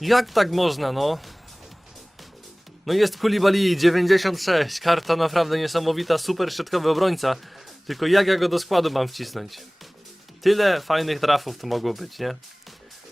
Jak tak można, no? No jest Kulibali 96, karta naprawdę niesamowita, super środkowy obrońca. Tylko jak ja go do składu mam wcisnąć? Tyle fajnych trafów to mogło być, nie?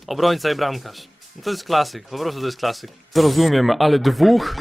Obrońca i bramkarz. No to jest klasyk, po prostu to jest klasyk. Rozumiem, ale dwóch?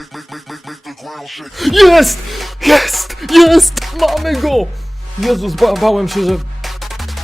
Jest! Jest! Jest! Mamy go! Jezus, ba bałem się, że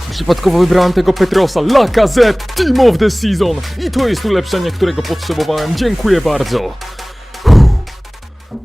przypadkowo wybrałem tego Petrosa. Lacazette, Team of the Season! I to jest ulepszenie, którego potrzebowałem. Dziękuję bardzo.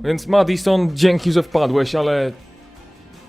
Więc Madison, dzięki, że wpadłeś, ale...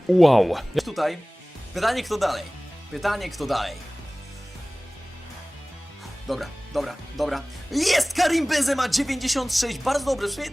Wow. Tutaj. Pytanie kto dalej? Pytanie kto dalej? Dobra, dobra, dobra. Jest Karim Benzema 96, bardzo dobre. W sumie,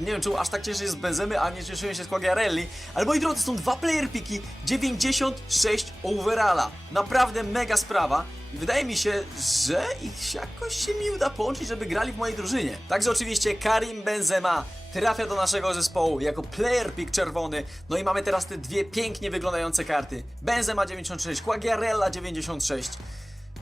nie wiem czemu aż tak cieszę się z Benzemy, a nie cieszyłem się z Quagliarelli. Ale moi drodzy, są dwa player piki 96 overalla. Naprawdę mega sprawa. I wydaje mi się, że ich jakoś się mi uda połączyć, żeby grali w mojej drużynie. Także oczywiście Karim Benzema trafia do naszego zespołu jako player pick czerwony. No i mamy teraz te dwie pięknie wyglądające karty. Benzema 96, Quagliarella 96.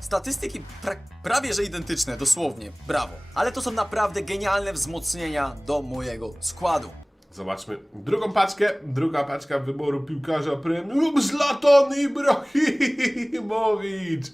Statystyki pra prawie że identyczne, dosłownie, brawo. Ale to są naprawdę genialne wzmocnienia do mojego składu. Zobaczmy drugą paczkę. Druga paczka wyboru piłkarza premium. Zlatan Ibrahimowicz.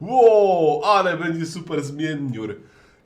Wow, ale będzie super zmienniur.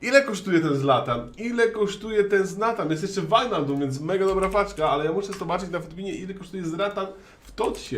Ile kosztuje ten Zlatan? Ile kosztuje ten Zlatan? Jest jeszcze Wijnaldum, więc mega dobra paczka, ale ja muszę zobaczyć na Futbinie ile kosztuje Zlatan w Totsie.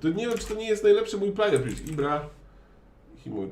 To nie wiem, czy to nie jest najlepszy mój player pick. Ibrahimo...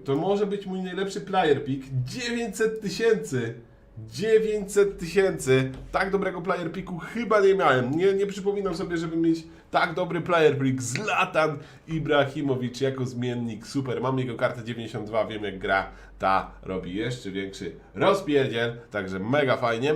To może być mój najlepszy player pick. 900 tysięcy! 900 tysięcy. Tak dobrego player picku chyba nie miałem. Nie, nie przypominam sobie, żeby mieć tak dobry player pick. Zlatan Ibrahimowicz jako zmiennik. Super. Mam jego kartę 92. Wiem jak gra. Ta robi jeszcze większy rozpierdziel. Także mega fajnie.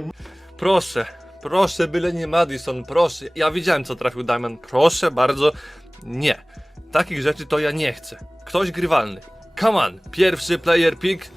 Proszę, proszę, byle nie Madison, proszę. Ja widziałem, co trafił Diamond. Proszę bardzo, nie. Takich rzeczy to ja nie chcę. Ktoś grywalny. Come on, pierwszy player pick.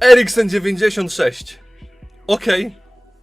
Eriksen 96. Okej.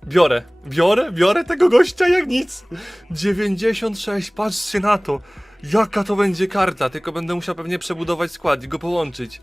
Biorę, biorę, biorę tego gościa jak nic. 96, patrzcie na to. Jaka to będzie karta, tylko będę musiał pewnie przebudować skład i go połączyć.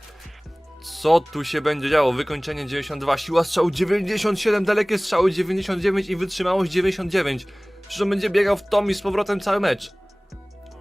Co tu się będzie działo? Wykończenie 92, siła strzału 97, dalekie strzały 99 i wytrzymałość 99. Przecież on będzie biegał w tom i z powrotem cały mecz.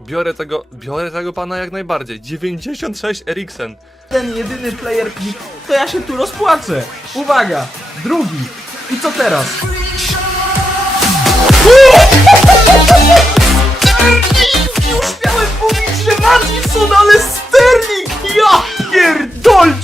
Biorę tego, biorę tego pana jak najbardziej. 96 Eriksen. ten jedyny player pick, to ja się tu rozpłaczę. Uwaga, drugi. I co teraz? Sterling! Już miałem mówić, że Madison, ale Sterling! Ja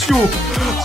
pierdolciu!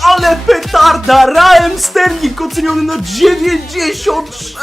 Ale petarda! Raem Sterling oceniony na 96!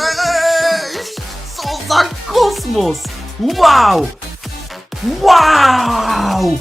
Co za kosmos! Wow! Wow!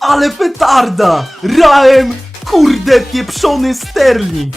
Ale petarda! Raem, kurde, pieprzony Sterling!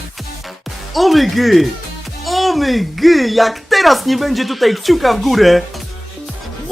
Omygy! Omygy! Jak teraz nie będzie tutaj kciuka w górę!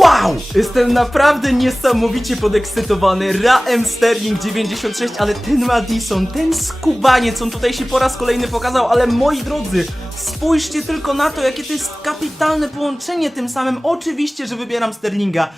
Wow! Jestem naprawdę niesamowicie podekscytowany. Raem Sterling 96, ale ten Madison, ten skubaniec, on tutaj się po raz kolejny pokazał, ale moi drodzy, spójrzcie tylko na to, jakie to jest kapitalne połączenie tym samym. Oczywiście, że wybieram Sterlinga.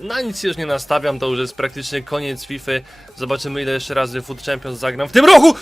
Na nic się już nie nastawiam, to już jest praktycznie koniec FIFA. Zobaczymy ile jeszcze razy Foot Champions zagram w tym roku.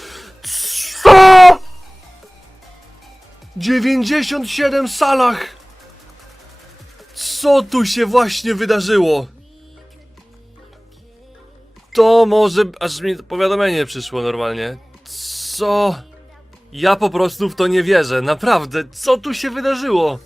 Co? 97 salach. Co tu się właśnie wydarzyło? To może aż mi powiadomienie przyszło normalnie. Co? Ja po prostu w to nie wierzę, naprawdę. Co tu się wydarzyło?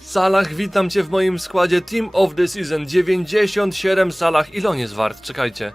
Salah, witam cię w moim składzie Team of the Season 97 Salah. Ile on jest wart? Czekajcie.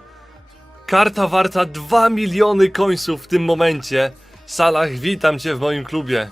Karta warta 2 miliony końców w tym momencie. Salah, witam cię w moim klubie.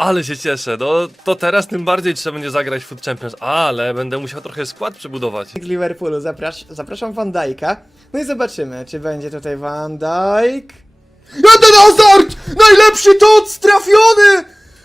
Ale się cieszę, no to teraz tym bardziej trzeba będzie zagrać w Foot Champions, ale będę musiał trochę skład przebudować. z Liverpoolu. Zaprasz, zapraszam Van Dijk'a. No i zobaczymy, czy będzie tutaj Van Dijk. Jeden Hazard! Najlepszy toc trafiony!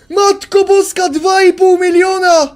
Matko Boska, 2,5 miliona!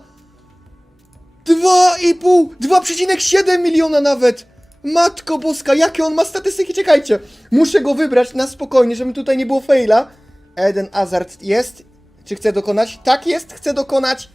2,5, 2,7 miliona nawet! Matko Boska, jakie on ma statystyki? Czekajcie, muszę go wybrać na spokojnie, żeby tutaj nie było faila. Eden Hazard jest. Czy chce dokonać? Tak jest, chce dokonać.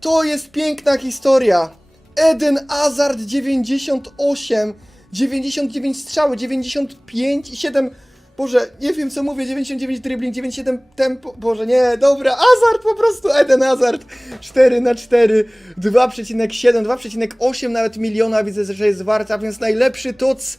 To jest piękna historia. Eden Hazard 98. 99 strzały, 95 i 7... Boże, nie wiem co mówię, 99 dribbling, 97 tempo, Boże, nie, dobra, Hazard po prostu, Eden Hazard, 4 na 4, 2,7, 2,8 nawet miliona widzę, że jest wart, a więc najlepszy toc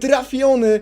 trafiony.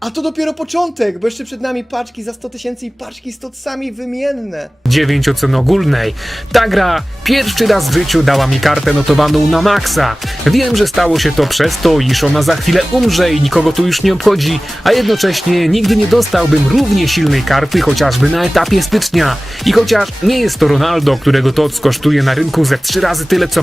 A to dopiero początek, bo jeszcze przed nami paczki za 100 tysięcy i paczki z tocami wymienne. 9 oceny ogólnej. Ta gra pierwszy raz w życiu dała mi kartę notowaną na maksa. Wiem, że stało się to przez to, iż ona za chwilę umrze i nikogo to już nie obchodzi, a jednocześnie nigdy nie dostałbym równie silnej karty chociażby na etapie stycznia. I chociaż nie jest to Ronaldo, którego TOC kosztuje na rynku ze trzy razy tyle co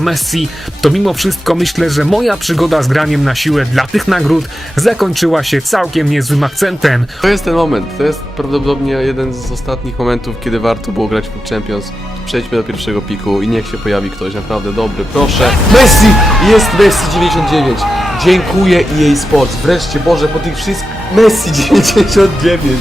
Messi, to mimo wszystko myślę, że moja przygoda z graniem na siłę dla tych nagród zakończyła się całkiem niezłym akcentem. To jest ten moment, to jest prawdopodobnie jeden z ostatnich momentów, kiedy warto było grać w Champions. Przejdźmy do pierwszego piku i niech się pojawi ktoś naprawdę dobry, proszę. Messi! Jest Messi 99! Dziękuję EA Sports, wreszcie, Boże, po tych wszystkich... Messi 99!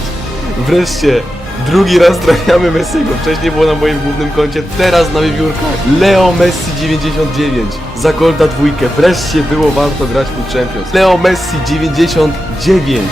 Wreszcie! Drugi raz trafiamy Messiego, wcześniej było na moim głównym koncie, teraz na wiewiórkach. Leo Messi 99, za Golda dwójkę, wreszcie było warto grać w Champions. Leo Messi 99!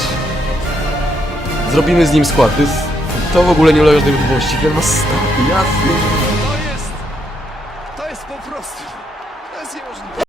Zrobimy z nim skład. To, jest, to w ogóle nie ulega wątpliwości. Ten ma stary, jasny.